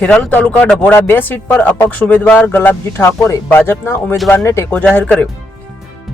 ખેરાલુ તાલુકા ડભોડા બે સીટ પર અપક્ષ ઉમેદવાર ગલાબજી ઠાકોરે ભાજપના ઉમેદવારને ટેકો જાહેર કર્યો.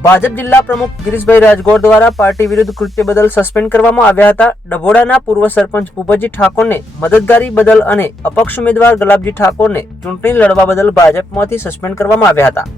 ભાજપ જિલ્લા પ્રમુખ ગિરીશભાઈ રાજગોર દ્વારા પાર્ટી વિરુદ્ધ કૃત્ય બદલ સસ્પેન્ડ કરવામાં આવ્યા હતા. ડભોડાના પૂર્વ સરપંચ ભૂપતજી ઠાકોરને મદદગારી બદલ અને અપક્ષ ઉમેદવાર ગલાબજી ઠાકોરને ચૂંટણી લડવા બદલ ભાજપમાંથી સસ્પેન્ડ કરવામાં આવ્યા હતા.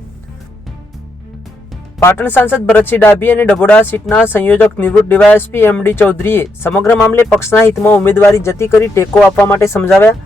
પાટણ સાંસદ ભરતસિંહ ડાભી અને ડભોડા સીટના સંયોજક નિવૃત્ત ડીવાયએસપી એમડી ચૌધરીએ સમગ્ર મામલે પક્ષના હિતમાં ઉમેદવારી જતી કરી ટેકો આપવા માટે સમજાવ્યા.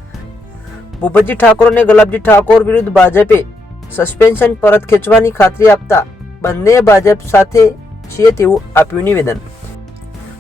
ભૂપતજી ઠાકોર અને ગુલાબજી ઠાકોર વિરુદ્ધ ભાજપે સસ્પેન્શન પરત ખેંચવાની ખાતરી આપતા બંને ભાજપ સાથે છીએ તેવું આપ્યું નિવેદન.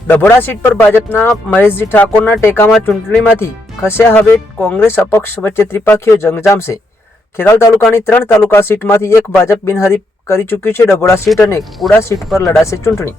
ડભોડા સીટ પર ભાજપના મહેશજી ઠાકોરના ટેકામાં ચૂંટણીમાંથી ખસ્યા હવે કોંગ્રેસ અપક્ષ વચ્ચે ત્રિપાખીઓ જંગ જામશે. ખેરાલ તાલુકાની ત્રણ તાલુકા સીટમાંથી એક ભાજપ બિનહરીફ કરી ચૂક્યું છે. ડભોડા સીટ અને કુડા સીટ પર લડાશે ચૂંટણી.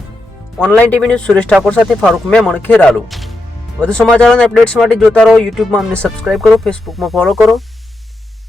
Online TV news Suresh Thakor સાથે ફારૂક મેમણ, ખેરાલુ. વધુ સમાચાર અને અપડેટ્સ માટે જોતા રહો. યુટ્યુબમાં અમને સબસ્ક્રાઇબ કરો ફેસબુકમાં ફોલો કરો.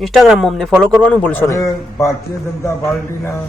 ઇન્સ્ટાગ્રામમાં અમને ફોલો કરવાનું ભૂલશો નહીં. ભારતીય જનતા પાર્ટીના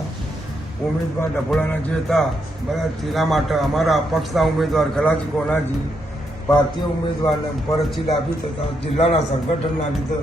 ઉમેદવાર ડભોળાના જે હતા, બધા તેના માટે અમારા અપક્ષના ઉમેદવાર ગલાજી કોનાજી ભારતીય ઉમેદવારને ભરતજી લાભી થતા જિલ્લાના સંગઠનના લીધે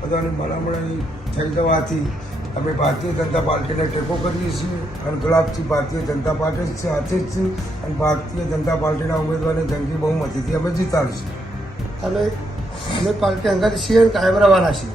બધાની મનામણી થઈ જવાથી અમે ભારતીય જનતા પાર્ટીને ટેકો કરીએ છીએ અને ગુલાબથી ભારતીય જનતા પાર્ટી જ સાથે જ છે અને ભારતીય જનતા પાર્ટીના ઉમેદવારને જંગી બહુમતીથી અમે જીતાડીશું. અને અમે પાર્ટી અંગાથી છીએ અને કાયમ રહેવાના છીએ.